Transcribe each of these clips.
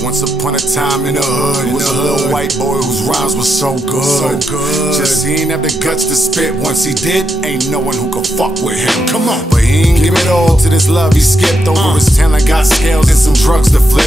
Once upon a time in the hood was a little white boy whose rhymes were so good. So good. Just he ain't have the guts to spit. Once he did, ain't no one who could fuck with him. Come on, but he ain't give it all to this love. He skipped over uh. his talent, got scales and some drugs to flip.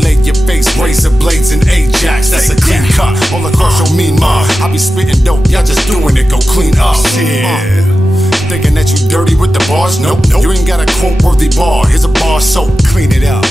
Lay your face, razor blades and Ajax. That's a clean cut all across your mean mug. I be spitting dope, y'all just doing it. Go clean up. Yeah. Uh. Thinking that you dirty with the bars? Nope, nope. You ain't got a quote worthy bar. Here's a bar soap, clean it up.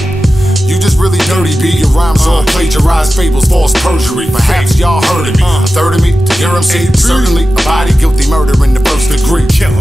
You just really dirty, B. Your rhymes all plagiarized fables, false perjury. Perhaps y'all heard of me. A third of me, to hear him say, certainly a body guilty murder in the first degree. Kill him. Yo,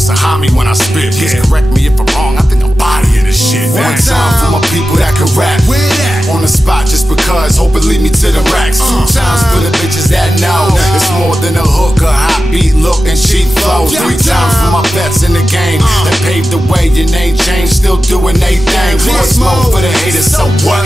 it's a homie when I spit. Please Yeah. correct me if I'm wrong. I think I'm bodying this shit. One time for my people that can rap. Where that? On the spot just because. Hope it lead me to the racks. Uh. Two times for the bitches that know. It's more than a hook, a hot beat, look, and sheet flow. Three times for my vets in the game uh. that paved the way. Your name changed, still doing they thing. More for the haters? So what?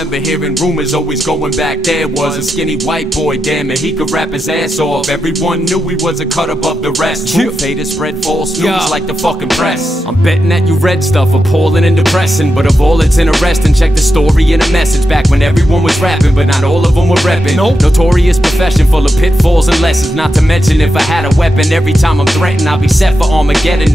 Remember hearing rumors always going back there was a skinny white boy, damn it, he could rap his ass off. Everyone knew he was a cut above the rest. Truth haters spread false news Yeah. like the fucking press. I'm betting that you read stuff appalling and depressing, but of all it's interesting, check the story and a message back when everyone was rapping, but not all of them were repping. Nope. Notorious profession full of pitfalls and lessons. Not to mention, if I had a weapon, every time I'm threatened, I'll be set for Armageddon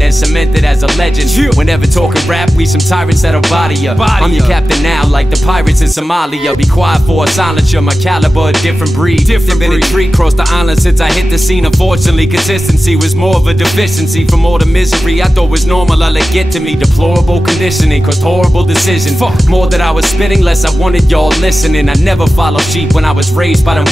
and cemented as a legend. Whenever talking rap, we some tyrants that'll body ya. Body I'm your ya. captain now, like the pirates in Somalia. Be quiet for a silence, you're my caliber, a different breed. Different been a breed. treat cross the island since I hit the scene. Unfortunately, consistency was more of a deficiency from all the misery I thought was normal. I let get to me. Deplorable conditioning caused horrible decision. Fuck more that I was spitting, less I wanted y'all listening. I never followed sheep when I was raised by them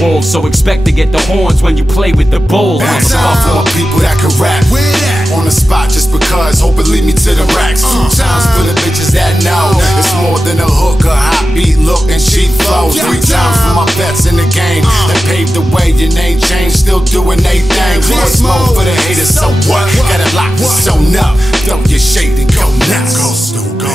wolves, so expect to get the horns when you play with the bulls. For people that can rap. Where that? On the spot just because. Hope it lead me to the racks. Two uh-huh. times for the bitches that know. It's more than a hook, a hot beat, look, and sheet flow. Three times for my bets in the game They paved the way. Your name changed, still doing they thing. What's smoke for the haters? So what?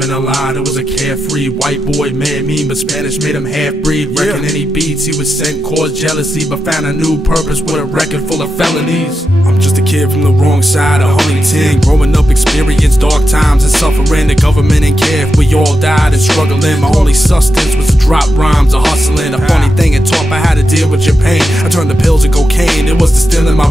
Upon a time in a lie, there was a carefree white boy, man mean, but Spanish made him half breed. Reckon any beats he was sent caused jealousy, but found a new purpose with a record full of felonies. I'm just a kid from the wrong side of Huntington, growing up, experienced dark times and suffering. The government ain't care if we all died and struggling. My only sustenance was drop rhymes or hustling. A funny thing, it taught me how to deal with your pain. I turned to pills and cocaine, it was distilling my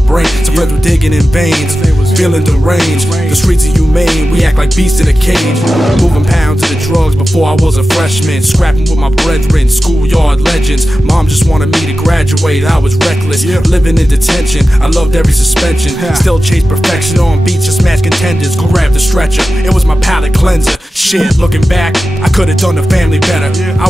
brain. Some friends were digging in veins, feeling deranged. The streets are Humane, we act like beasts in a cage. Moving pounds of the drugs before I was a freshman. Scrapping with my brethren, schoolyard legends. Mom just wanted me to graduate, I was reckless. Living in detention, I loved every suspension. Still chase perfection on beats and smash contenders. Go grab the stretcher, it was my palate cleanser. Shit, looking back, I could've done the family better. I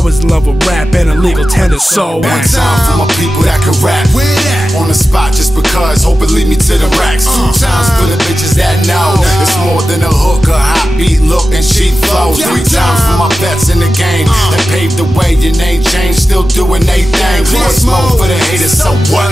was in love with rap and illegal tender, so One time for my people that can rap. Where that? On the spot just because. Hope it lead me to the racks. Two uh-huh. times for the bitches that know. It's more than a hook, a hot beat, look, and sheet flow. Three times for my vets in the game uh. that paved the way. Your name changed, still doing they thing. More for the haters? So what?